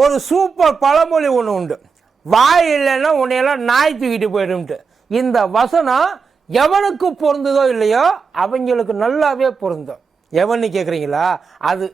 ஒரு சூப்பர் பழமொழி ஒன்று உண்டு. வாய் இல்லைன்னா உன்னையெல்லாம் நாய் தூக்கிட்டு போயிடும்ட்டு. இந்த வசனம் எவனுக்கு பொருந்ததோ இல்லையோ அவங்களுக்கு நல்லாவே பொருந்தும். எவன்னு கேட்குறீங்களா அது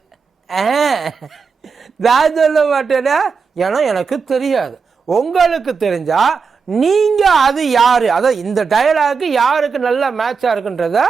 நான் சொல்ல மாட்டேனே? ஏன்னா எனக்கு தெரியாது. உங்களுக்கு தெரிஞ்சால் நீங்கள் அது யார்? அதான் இந்த டயலாக்கு யாருக்கு நல்ல மேட்சாக இருக்குன்றத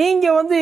நீங்கள் வந்து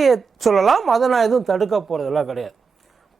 சொல்லலாம். அதை நான் எதுவும் தடுக்க போகிறதெல்லாம் கிடையாது.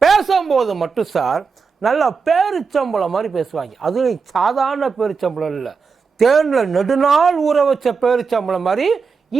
பேசும்போது மட்டும் சார் நல்ல பேரிச்சம்பளம் மாதிரி பேசுவாங்க. அதுவும் சாதாரண பேரிச்சம்பளம் இல்லை. தேனில் நெடுநாள் ஊற வச்ச பேரிச்சம்பளம் மாதிரி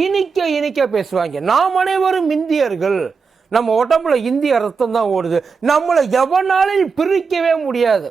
இனிக்க இனிக்க பேசுவாங்க. நாம் அனைவரும் இந்தியர்கள். நம்ம உடம்புல இந்திய ரத்தம் தான் ஓடுது. நம்மளை எவனாலையும் பிரிக்கவே முடியாது.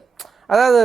அதாவது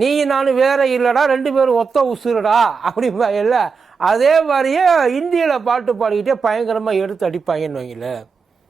நீ நான் வேற இல்லைடா ரெண்டு பேரும் ஒத்த உசுருடா அப்படி இல்லை. அதே மாதிரியே இந்தியில் பாட்டு பாடிக்கிட்டே பயங்கரமாக எடுத்து அடிப்பாங்கன்னு வைங்களேன்.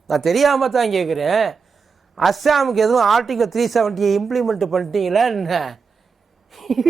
நான் தெரியாமல் தான் கேட்குறேன் அஸ்ஸாமுக்கு எதுவும் ஆர்டிகல் த்ரீ செவன்ட்டியை இம்ப்ளிமெண்ட் பண்ணிட்டீங்களா என்ன?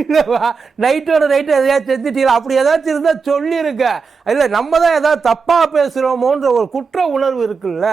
இல்லைவா? நைட்டோட நைட்டு எதையாச்சும் செஞ்சுட்டீங்களா? அப்படி ஏதாச்சும் இருந்தால் சொல்லியிருக்க இல்லை நம்ம தான் ஏதாவது தப்பாக பேசுகிறோமோன்ற ஒரு குற்ற உணர்வு இருக்குல்ல.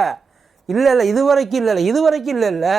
இல்லை இல்லை இது வரைக்கும் இல்லை இல்லை இது வரைக்கும் இல்லை இல்லை.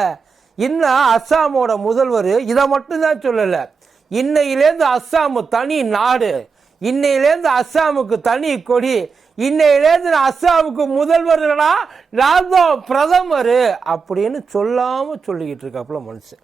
இன்னும் அஸ்ஸாமோட முதல்வர் இதை மட்டும்தான் சொல்லலை. இன்னையிலேருந்து அஸ்ஸாமு தனி நாடு. இன்னையிலேருந்து அஸ்ஸாமுக்கு தனி கொடி. இன்னையிலேருந்து நான் அஸ்ஸாமுக்கு முதல்வர்னா நான் தான் பிரதமர். அப்படின்னு சொல்லாமல் சொல்லிக்கிட்டு இருக்காப்புல மனுஷன்.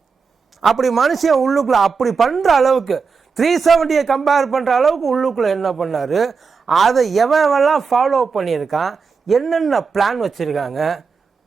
அப்படி மனுஷன் உள்ளுக்குள்ள அப்படி பண்ணுற அளவுக்கு த்ரீ செவன்ட்டியை கம்பேர் பண்ணுற அளவுக்கு உள்ளுக்குள்ள என்ன பண்ணார்? அதை எவன் எவன்லாம் ஃபாலோ பண்ணியிருக்கான்? என்னென்ன பிளான் வச்சுருக்காங்க?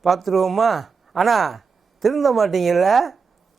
பார்த்துருவோமா? ஆனால் திருந்த மாட்டீங்கல்ல?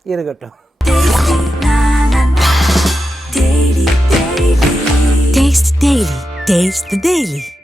இருக்கட்டும். Taste the Daily.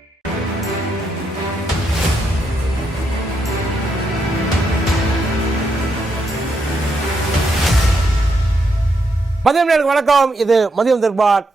மதியம் நேருக்கு வணக்கம். இது மதியம் தர்பார்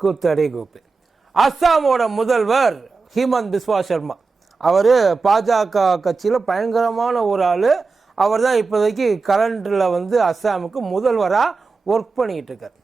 கூத்தடி கோப்பு அஸ்ஸாமோட முதல்வர் ஹிமந்த் பிஸ்வா சர்மா. அவர் பாஜக கட்சியில் பயங்கரமான ஒரு ஆள். அவர் தான் இப்போதைக்கு கரண்டில் வந்து அஸ்ஸாமுக்கு முதல்வராக ஒர்க் பண்ணிக்கிட்டு இருக்கார்.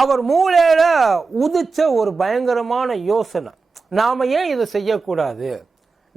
அவர் மூளையில் உதிச்ச ஒரு பயங்கரமான யோசனை. நாம ஏன் இதை செய்யக்கூடாது?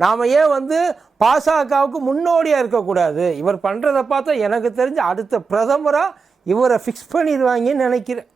நாம் ஏன் வந்து பாசகவுக்கு முன்னோடியாக இருக்கக்கூடாது? இவர் பண்ணுறதை பார்த்தா எனக்கு தெரிஞ்சு அடுத்த பிரதமராக இவரை ஃபிக்ஸ் பண்ணிடுவாங்கன்னு நினைக்கிறேன்.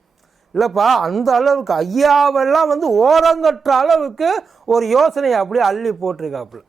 இல்லைப்பா அந்த அளவுக்கு ஐயாவெல்லாம் வந்து ஓரங்கற்ற அளவுக்கு ஒரு யோசனையை அப்படியே அள்ளி போட்டிருக்காப்புல.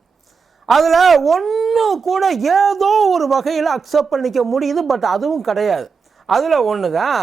அதில் ஒன்று கூட ஏதோ ஒரு வகையில் அக்செப்ட் பண்ணிக்க முடியுது பட் அதுவும் கிடையாது. அதில் ஒன்று தான்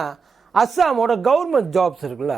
அஸ்ஸாமோட கவர்மெண்ட் ஜாப்ஸ் இருக்குல்ல.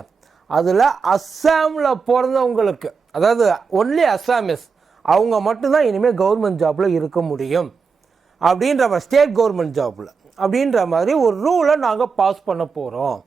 அதில் அஸ்ஸாமில் பிறந்தவங்களுக்கு அதாவது ஒன்லி அஸ்ஸாமிஸ் அவங்க மட்டும்தான் இனிமேல் கவர்மெண்ட் ஜாப்பில் இருக்க முடியும். அப்படின்ற ஸ்டேட் கவர்மெண்ட் ஜாப்பில் அப்படின்ற மாதிரி ஒரு ரூலை நாங்கள் பாஸ் பண்ண போகிறோம்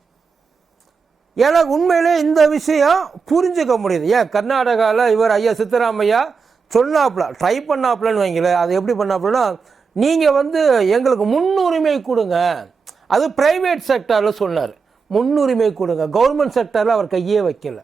எனக்கு உண்மையிலே இந்த விஷயம் புரிஞ்சுக்க முடியுது. ஏன்? கர்நாடகாவில் இவர் ஐயா சித்தராமையா சொன்னாப்புல ட்ரை பண்ணாப்புலன்னு வைங்களேன். அது எப்படி பண்ணாப்புலன்னா நீங்கள் வந்து எங்களுக்கு முன்னுரிமை கொடுங்க. அது ப்ரைவேட் செக்டரில் சொன்னார். முன்னுரிமை கொடுங்க. கவர்மெண்ட் செக்டரில் அவர் கையே வைக்கல.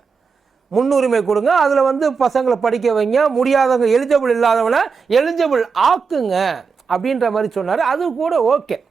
முன்னுரிமை கொடுங்க. அதில் வந்து பசங்களை படிக்க வைங்க. முடியாதவங்க எலிஜிபிள் இல்லாதவனை எலிஜிபிள் ஆக்குங்க. அப்படின்ற மாதிரி சொன்னார். அது கூட ஓகே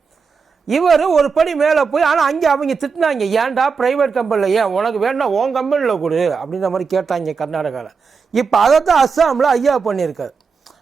இவர் ஒரு படி மேலே போய் ஆனால் அங்கே அவங்க திட்டினாங்க ஏன்டா ப்ரைவேட் கம்பெனியில் ஏன் உனக்கு வேணா உன் கம்பெனியில் கொடு அப்படின்ற மாதிரி கேட்டாங்க கர்நாடகாவில் இப்போ அதை தான் அஸ்ஸாமில் ஐயா பண்ணியிருக்காரு.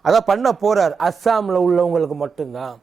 அதை பண்ண போகிறார் அஸ்ஸாமில் உள்ளவங்களுக்கு மட்டும்தான்.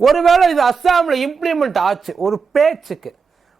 ஒருவேளை இது அஸ்ஸாமில் இம்ப்ளிமெண்ட் ஆச்சு ஒரு பேச்சுக்கு.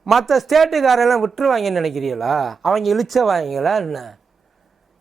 மற்ற ஸ்டேட்டுக்காரெல்லாம் விட்டுருவாங்கன்னு நினைக்கிறீங்களா? அவங்க இழிச்சவாங்களா என்ன?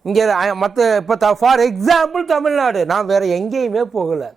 இங்கே மற்ற இப்போ ஃபார் எக்ஸாம்பிள் தமிழ்நாடு. நான் வேறு எங்கேயுமே போகலை.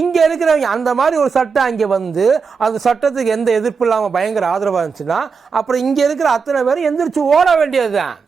இங்கே இருக்கிறவங்க அந்த மாதிரி ஒரு சட்டம் அங்கே வந்து அந்த சட்டத்துக்கு எந்த எதிர்ப்பு இல்லாமல் பயங்கர ஆதரவாக இருந்துச்சுன்னா அப்புறம் இங்கே இருக்கிற அத்தனை பேரும் எந்திரிச்சு ஓட வேண்டியது தான்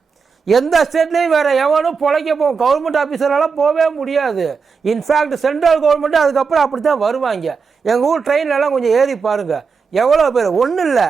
எந்த ஸ்டேட்லேயும் வேறு எவனும் பொழைக்க போவோம் கவர்மெண்ட் ஆஃபீஸரால் போகவே முடியாது. இன்ஃபேக்ட் சென்ட்ரல் கவர்மெண்ட்டு அதுக்கப்புறம் அப்படி தான் வருவாங்க. எங்கள் ஊர் ட்ரெயின்லலாம் கொஞ்சம் ஏறி பாருங்கள் எவ்வளோ பேர்? ஒன்றும் இல்லை.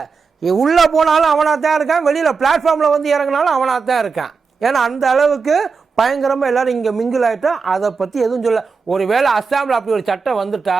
உள்ளே போனாலும் அவனாக தான் இருக்கான் வெளியில் பிளாட்ஃபார்மில் வந்து இறங்கினாலும் அவனாக தான் இருக்கான். ஏன்னா அந்த அளவுக்கு பயங்கரமாக எல்லோரும் இங்கே மிங்கிள் ஆகிட்டா அதை பற்றி எதுவும் சொல்ல ஒருவேளை அஸ்ஸாமில் அப்படி ஒரு சட்டம் வந்துட்டா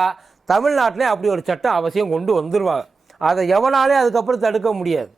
தமிழ்நாட்டிலே அப்படி ஒரு சட்டம் அவசியம் கொண்டு வந்துடுவாங்க அதை எவனாலே அதுக்கப்புறம் தடுக்க முடியாது.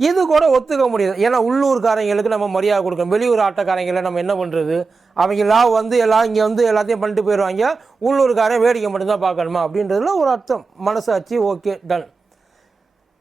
இது கூட ஒத்துக்க முடியாது. ஏன்னா உள்ளூர்காரங்களுக்கு நம்ம மரியாதை கொடுக்கணும். வெளியூர் ஆட்டக்காரங்களை நம்ம என்ன பண்ணுறது அவங்க எல்லாம் வந்து எல்லாம் இங்கே வந்து எல்லாத்தையும் பண்ணிட்டு போயிடுவாங்க உள்ளூர்காரன் வேடிக்கை மட்டும்தான் பார்க்கணுமா? அப்படின்றதுல ஒரு அர்த்தம். மனசாட்சி ஓகே டன்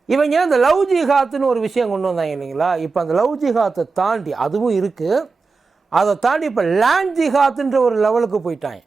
இவங்க இந்த லவ் ஜிஹாத்துன்னு ஒரு விஷயம் கொண்டு வந்தாங்க இல்லைங்களா? இப்போ அந்த லவ் ஜிஹாத்தை தாண்டி அதுவும் இருக்குது அதை தாண்டி இப்போ லேண்ட் ஜிஹாத்துன்ற ஒரு லெவலுக்கு போயிட்டாங்க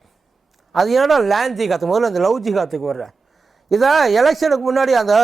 அது என்னடா லேண்ட் ஜிஹாத்? முதல்ல அந்த லவ் ஜிஹாத்துக்கு வர்றேன் இதை எலெக்ஷனுக்கு முன்னாடி அந்த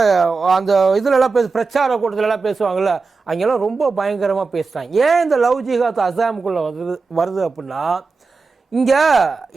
அந்த இதுலலாம் பேசு பிரச்சார கூட்டத்துலலாம் பேசுவாங்கள்ல அங்கெல்லாம் ரொம்ப பயங்கரமாக பேசுகிறாங்க ஏன் இந்த லவ் ஜிஹாத் அசாமுக்குள்ளே வருது வருது அப்படின்னா இங்கே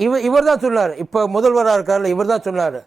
இவர் இவர் தான் சொன்னார். இப்போ முதல்வராக இருக்கார்ல இவர் தான் சொன்னார்.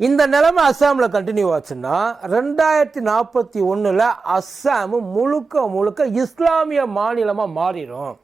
இந்த நிலைமை அஸ்ஸாமில் கண்டினியூ ஆச்சுன்னா ரெண்டாயிரத்தி நாற்பத்தி ஒன்றில் அஸ்ஸாம் முழுக்க முழுக்க இஸ்லாமிய மாநிலமாக மாறிடும்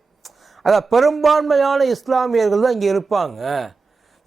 அதான் பெரும்பான்மையான இஸ்லாமியர்கள் தான் இங்கே இருப்பாங்க.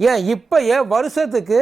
ஏன்? இப்போ ஏன் வருஷத்துக்கு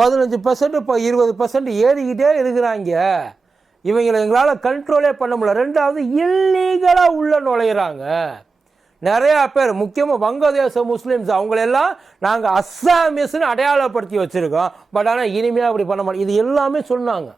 பதினஞ்சு பர்சன்ட் இப்போ இருபது பர்சன்ட் ஏறிக்கிட்டே இருக்கிறாங்க. இவங்களை எங்களால் கண்ட்ரோலே பண்ண முடியல. ரெண்டாவது இல்லீகலாக உள்ளே நுழையிறாங்க. நிறையா பேர் முக்கியமாக வங்கதேச முஸ்லீம்ஸ் அவங்களெல்லாம் நாங்கள் அஸ்ஸாமிஸ்னு அடையாளப்படுத்தி வச்சுருக்கோம். பட் ஆனால் இனிமையாக அப்படி பண்ண மாட்டோம். இது எல்லாமே சொன்னாங்க.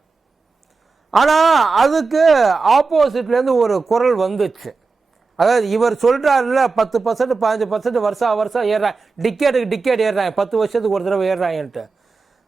ஆனால் அதுக்கு ஆப்போசிட்லேருந்து ஒரு குரல் வந்துச்சு. அதாவது இவர் சொல்கிறாருல பத்து பர்சன்ட் பதினஞ்சு பர்சன்ட் வருஷம் வருஷம் ஏறுறான். டிக்கெட்டுக்கு டிக்கெட் ஏறுறாங்க பத்து வருஷத்துக்கு ஒரு தடவை ஏறுறாங்கன்ட்டு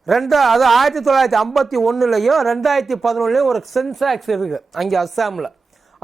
ரெண்டா அது ஆயிரத்தி தொள்ளாயிரத்தி ஐம்பத்தி ஒன்றுலையும் ரெண்டாயிரத்தி பதினொன்றுலையும் ஒரு சென்சாக்ஸ் இருக்குது அங்கே அஸ்ஸாமில்.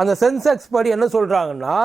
அந்த சென்சாக்ஸ் படி என்ன சொல்கிறாங்கன்னா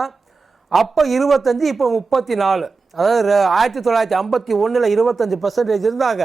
அப்போ இருபத்தஞ்சு இப்போ முப்பத்தி நாலு அதாவது ஆயிரத்தி தொள்ளாயிரத்தி ஐம்பத்தி ஒன்றில் இருபத்தஞ்சு பர்சன்டேஜ் இருந்தாங்க.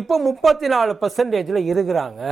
இப்போ முப்பத்தி நாலு பர்சன்டேஜில் இருக்கிறாங்க.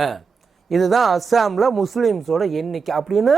இதுதான் அஸ்ஸாமில் முஸ்லீம்ஸோட எண்ணிக்கை. அப்படின்னு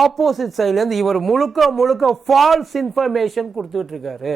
ஆப்போசிட் சைட்லேருந்து இவர் முழுக்க முழுக்க ஃபால்ஸ் இன்ஃபர்மேஷன் கொடுத்துட்ருக்காரு.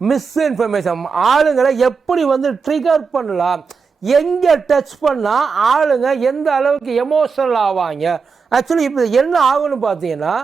மிஸ் இன்ஃபர்மேஷன் ஆளுங்களை எப்படி வந்து ட்ரிகர் பண்ணலாம்? எங்கே டச் பண்ணால் ஆளுங்க எந்த அளவுக்கு எமோஷனல் ஆவாங்க? ஆக்சுவலி இப்போ என்ன ஆகுன்னு பார்த்தீங்கன்னா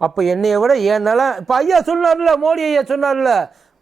அப்போ என்னைய விட என்னால் இப்போ ஐயா சொன்னார்ல மோடி ஐயா சொன்னார்ல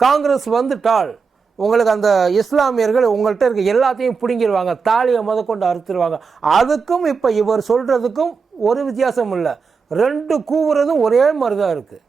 காங்கிரஸ் வந்துட்டால் உங்களுக்கு அந்த இஸ்லாமியர்கள் உங்கள்கிட்ட இருக்க எல்லாத்தையும் பிடுங்கிடுவாங்க தாலியை முதற்கொண்டு அறுத்துருவாங்க. அதுக்கும் இப்போ இவர் சொல்கிறதுக்கும் ஒரு வித்தியாசம் இல்லை. ரெண்டு கூவுறதும் ஒரே மாதிரி தான் இருக்குது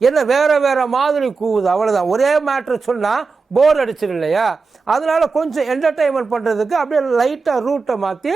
என்ன வேறு வேறு மாதிரி கூவுது அவ்வளோதான் ஒரே மேட்ரு சொன்னால் போர் அடிச்சிடு இல்லையா? அதனால கொஞ்சம் என்டர்டைன்மெண்ட் பண்ணுறதுக்கு அப்படியே லைட்டாக ரூட்டை மாற்றி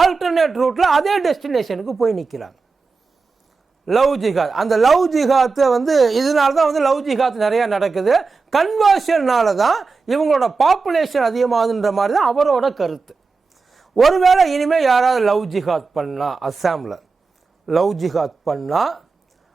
ஆல்டர்னேட் ரூட்டில் அதே டெஸ்டினேஷனுக்கு போய் நிற்கிறாங்க லவ் ஜிஹாத். அந்த லவ் ஜிஹாத்தை வந்து இதனால தான் வந்து லவ் ஜிஹாத் நிறையா நடக்குது. கன்வர்ஷன்னால தான் இவங்களோட பாப்புலேஷன் அதிகமாகுதுன்ற மாதிரி தான் அவரோட கருத்து. ஒருவேளை இனிமேல் யாராவது லவ் ஜிஹாத் பண்ணலாம் அஸ்ஸாமில். லவ் ஜிஹாத் பண்ணால்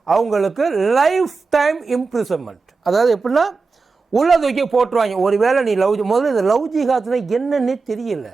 அவங்களுக்கு லைஃப் டைம் இம்ப்ரிசன்மெண்ட் அதாவது எப்படின்னா உள்ள தூக்கி போட்டுருவாங்க. ஒருவேளை நீ லவ் முதல்ல இந்த லவ் ஜிஹாத்னா என்னன்னே தெரியல.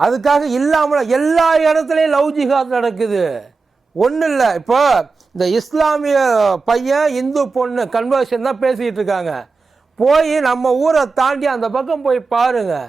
அதுக்காக இல்லாமல் எல்லா இடத்துலையும் லவ் ஜிஹாத் நடக்குது. ஒன்றும் இல்லை. இப்போ இந்த இஸ்லாமிய பையன் இந்து பொண்ணு கன்வர்ஷன் தான் பேசிக்கிட்டு இருக்காங்க. போய் நம்ம ஊரை தாண்டி அந்த பக்கம் போய் பாருங்கள்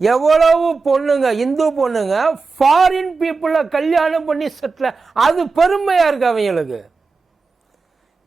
எவ்வளவு பொண்ணுங்க இந்து பொண்ணுங்க ஃபாரின் பீப்புளை கல்யாணம் பண்ணி செட்டில் அது பெருமையாக இருக்கு அவங்களுக்கு.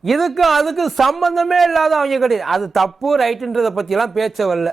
இதுக்கு அதுக்கு சம்பந்தமே இல்லாத அவங்க கிடையாது. அது தப்பு ரைட்டுன்றதை பற்றிலாம் பேச்ச வரல.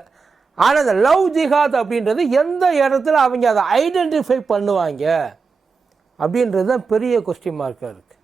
ஆனால் இந்த லவ் ஜிஹாத் அப்படின்றது எந்த இடத்துல அவங்க அதை ஐடென்டிஃபை பண்ணுவாங்க? அப்படின்றது தான் பெரிய கொஸ்டின் மார்க்காக இருக்குது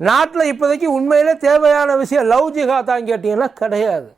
நாட்டில் இப்போதைக்கு உண்மையிலே தேவையான விஷயம் லவ் ஜிஹாத்தான்னு கேட்டிங்கன்னா கிடையாது.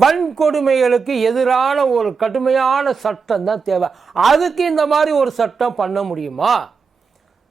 வன்கொடுமைகளுக்கு எதிரான ஒரு கடுமையான சட்டம் தான் தேவை. அதுக்கு இந்த மாதிரி ஒரு சட்டம் பண்ண முடியுமா?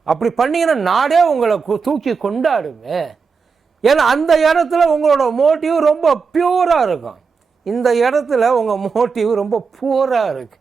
அப்படி பண்ணீங்கன்னா நாடே உங்களை தூக்கி கொண்டாடுமே. ஏன்னா அந்த இடத்துல உங்களோட மோட்டிவ் ரொம்ப பியூராக இருக்கும். இந்த இடத்துல உங்கள் மோட்டிவ் ரொம்ப பூராக இருக்கு.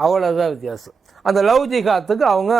அவ்வளோதான் வித்தியாசம். அந்த லவ் ஜிகாத்துக்கு அவங்க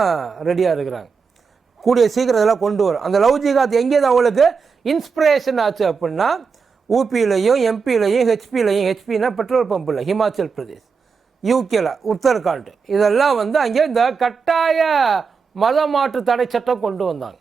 ரெடியாக இருக்கிறாங்க. கூடிய சீக்கிரம் இதெல்லாம் கொண்டு வரும். அந்த லவ் ஜிகாத் எங்கேயிருந்து அவங்களுக்கு இன்ஸ்பிரேஷன் ஆச்சு அப்படின்னா ஊபியிலையும் எம்பிலையும் ஹெச்பிலையும் ஹெச்பினா பெட்ரோல் பம்பில் ஹிமாச்சல் பிரதேஷ் யூகேல உத்தரகாண்ட் இதெல்லாம் வந்து அங்கே இந்த கட்டாய மத மாற்று தடை சட்டம் கொண்டு வந்தாங்க.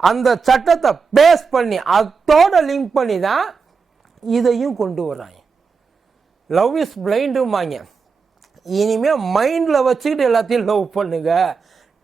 அந்த சட்டத்தை பேஸ் பண்ணி அதோட லிங்க் பண்ணி தான் இதையும் கொண்டு வர்றாங்க லவ் இஸ் பிளைண்டுமாங்க இனிமேல் மைண்டில் வச்சுக்கிட்டு எல்லாத்தையும் லவ் பண்ணுங்கள்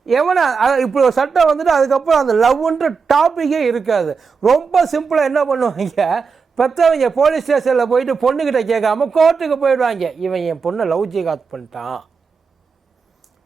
எவனா இப்படி ஒரு சட்டம் வந்துட்டு அதுக்கப்புறம் அந்த லவ்ன்ற டாப்பிக்கே இருக்காது. ரொம்ப சிம்பிளாக என்ன பண்ணுவாங்க? பெற்றவங்க போலீஸ் ஸ்டேஷனில் போயிட்டு பொண்ணுக்கிட்ட கேட்காம கோர்ட்டுக்கு போயிடுவாங்க. இவன் என் பொண்ணை லவ் ஜிகாத் பண்ணிட்டான்.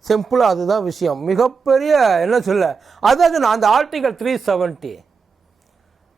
சிம்பிளாக அதுதான் விஷயம். மிகப்பெரிய என்ன சொல்ல? அதாவது நான் அந்த ஆர்டிகல் த்ரீ செவன்ட்டி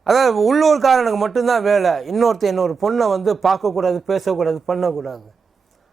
அதாவது உள்ளூர்காரனுக்கு மட்டும்தான் வேலை. இன்னொருத்த இன்னொரு பொண்ணை வந்து பார்க்கக்கூடாது பேசக்கூடாது பண்ணக்கூடாது.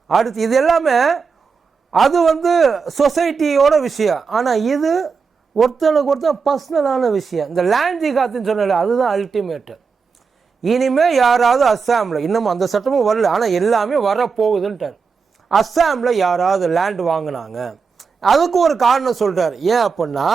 அடுத்து இது எல்லாமே அது வந்து சொசைட்டியோட விஷயம். ஆனால் இது ஒருத்தனுக்கு ஒருத்தன் பர்சனலான விஷயம். இந்த லேண்ட் ஜிகாத்துன்னு சொன்னல அதுதான் அல்டிமேட்டு. இனிமேல் யாராவது அஸ்ஸாமில் இன்னும் அந்த சட்டமும் வரல ஆனால் எல்லாமே வரப்போகுதுன்ட்டார். அஸ்ஸாமில் யாராவது லேண்ட் வாங்கினாங்க. அதுக்கு ஒரு காரணம் சொல்கிறார் ஏன் அப்படின்னா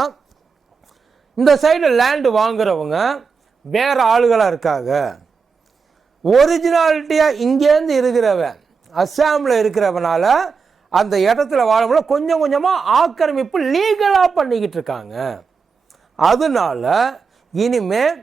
இந்த சைடு லேண்டு வாங்குறவங்க வேறு ஆளுகளாக இருக்காங்க. ஒரிஜினாலிட்டியாக இங்கேருந்து இருக்கிறவன் அஸ்ஸாமில் இருக்கிறவனால அந்த இடத்துல வாழும்போது கொஞ்சம் கொஞ்சமாக ஆக்கிரமிப்பு லீகலாக பண்ணிக்கிட்டு இருக்காங்க அதனால இனிமேல்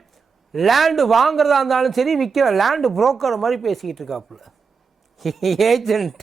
லேண்டு வாங்குறதா இருந்தாலும் சரி விற்கிற லேண்டு புரோக்கர் மாதிரி பேசிக்கிட்டு இருக்காப்புல. ஏஜென்ட்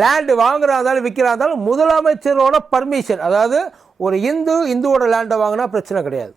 லேண்டு வாங்குறதா இருந்தாலும் விற்கிறா இருந்தாலும் முதலமைச்சரோட பர்மிஷன் அதாவது ஒரு இந்து இந்துவோட லேண்டை வாங்கினா பிரச்சனை கிடையாது.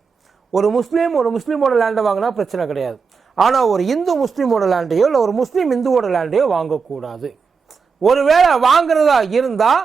ஒரு முஸ்லீம் ஒரு முஸ்லீமோட லேண்டை வாங்கினா பிரச்சனை கிடையாது. ஆனால் ஒரு இந்து முஸ்லீமோட லேண்டையோ இல்லை ஒரு முஸ்லீம் இந்துவோட லேண்டையோ வாங்கக்கூடாது. ஒருவேளை வாங்குறதா இருந்தால்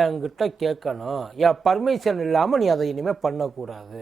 என்கிட்ட கேட்கணும். என் பர்மிஷன் இல்லாமல் நீ அதை இனிமேல் பண்ணக்கூடாது.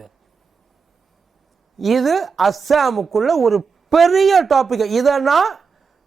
இது அஸ்ஸாமுக்குள்ள ஒரு பெரிய டாபிக் இதை நான்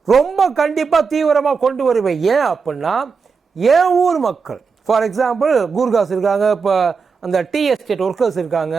ரொம்ப கண்டிப்பாக தீவிரமாக கொண்டு வருவேன். ஏன் அப்படின்னா என் ஊர் மக்கள் ஃபார் எக்ஸாம்பிள் கூர்காஸ் இருக்காங்க இப்போ அந்த டீ எஸ்டேட் ஒர்க்கர்ஸ் இருக்காங்க.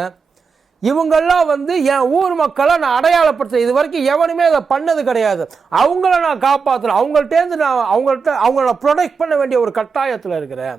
இவங்கெல்லாம் வந்து என் ஊர் மக்களை நான் அடையாளப்படுத்த இது வரைக்கும் எவனுமே அதை பண்ணது கிடையாது. அவங்கள நான் காப்பாற்றணும் அவங்கள்ட்டேருந்து நான் அவங்கள்ட்ட அவங்கள நான் ப்ரொடெக்ட் பண்ண வேண்டிய ஒரு கட்டாயத்தில் இருக்கிறேன்.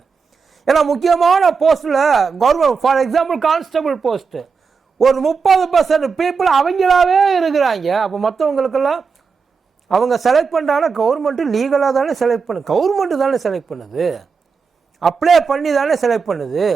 ஏன்னா முக்கியமான போஸ்ட்டில் government for example constable post ஒரு முப்பது பர்சன்ட் பீப்புள் அவங்களாவே இருக்கிறாங்க. அப்போ மற்றவங்களுக்கெல்லாம் அவங்க செலக்ட் பண்ணுறாங்கன்னா கவர்மெண்ட்டு லீகலாக தானே செலக்ட் பண்ணு கவர்மெண்ட்டு தானே செலக்ட் பண்ணுது. அப்ளை பண்ணி தானே செலக்ட் பண்ணுது.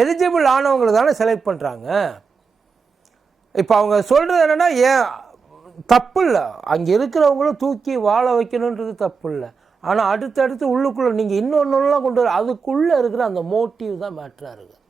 எலிஜிபிள் ஆனவங்களை தானே செலக்ட் பண்ணுறாங்க இப்போ அவங்க சொல்கிறது என்னென்னா ஏன் தப்பு இல்லை அங்கே இருக்கிறவங்களும் தூக்கி வாழ வைக்கணுன்றது தப்பு இல்லை ஆனால் அடுத்தடுத்து உள்ளுக்குள்ளே நீங்கள் இன்னொன்றுலாம் கொண்டு வர அதுக்குள்ளே இருக்கிற அந்த மோட்டிவ் தான் மேட்ராக இருக்குது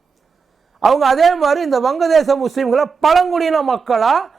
அவங்க அதே மாதிரி இந்த வங்கதேச முஸ்லீம்களை பழங்குடியின மக்களாக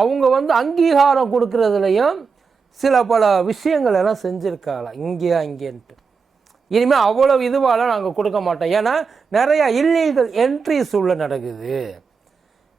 அவங்க வந்து அங்கீகாரம் கொடுக்கறதுலையும் சில பல விஷயங்கள் எல்லாம் செஞ்சுருக்காங்களா இங்கே அங்கேன்ட்டு இனிமேல் அவ்வளோ இதுவாலாம் நாங்கள் கொடுக்க மாட்டோம். ஏன்னா நிறையா இல்லீகல் என்ட்ரிஸ் உள்ள நடக்குது.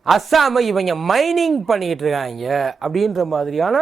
அஸ்ஸாமை இவங்க மைனிங் பண்ணிக்கிட்டு இருக்காங்க அப்படின்ற மாதிரியான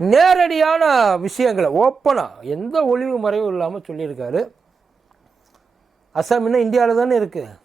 நேரடியான விஷயங்களை ஓப்பனாக எந்த ஒளிவு மறைவும் இல்லாமல் சொல்லியிருக்காரு. அஸ்ஸாம் இன்னும் இந்தியாவில் தானே இருக்குது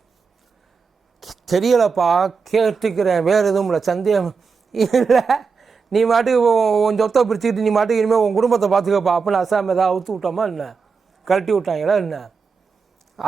தெரியலப்பா கேட்டுக்கிறேன் வேறு எதுவும் இல்லை சந்தேகம் இல்லை. நீ மாட்டுக்கு உன் சொத்தை பிரிச்சுக்கிட்டு நீ மாட்டுக்கு இனிமேல் உன் குடும்பத்தை பார்த்துக்கப்பா அப்படின்னு அஸ்ஸாம் ஏதாவது அவுத்து விட்டோமா என்ன? கழட்டி விட்டாங்களா என்ன?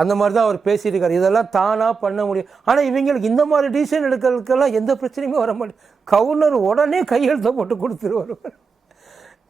அந்த மாதிரி தான் அவர் பேசியிருக்காரு இதெல்லாம் தானாக பண்ண முடியும். ஆனால் இவங்களுக்கு இந்த மாதிரி டிசிஷன் எடுக்கிறதுக்கெல்லாம் எந்த பிரச்சனையுமே வர மாட்டேன் கவுனர் உடனே கையெழுத்தை போட்டு கொடுத்துருவார்.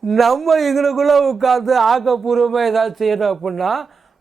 நம்ம எங்களுக்குள்ளே உட்காந்து ஆக்கப்பூர்வமாக ஏதாவது செய்யணும் அப்படின்னா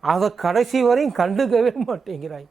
அதை கடைசி வரையும் கண்டுக்கவே மாட்டேங்கிறாங்க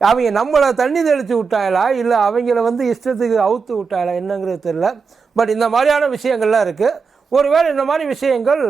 அவங்க நம்மளை தண்ணி தெளித்து விட்டாங்களா இல்லை அவங்கள வந்து இஷ்டத்துக்கு அவுத்து விட்டாங்களா என்னங்கிறது தெரில பட் இந்த மாதிரியான விஷயங்கள்லாம் இருக்குது ஒருவேளை இந்த மாதிரி விஷயங்கள்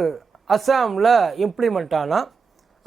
அஸ்ஸாமில் இம்ப்ளிமெண்ட் ஆனால்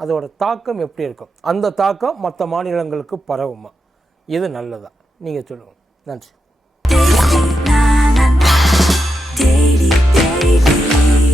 அதோட தாக்கம் எப்படி இருக்கும் அந்த தாக்கம் மற்ற மாநிலங்களுக்கு பரவுமா இது நல்லதா நீங்கள் சொல்லுங்கள் நன்றி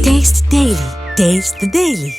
Taste Daily. Taste the Daily.